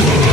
Whoa.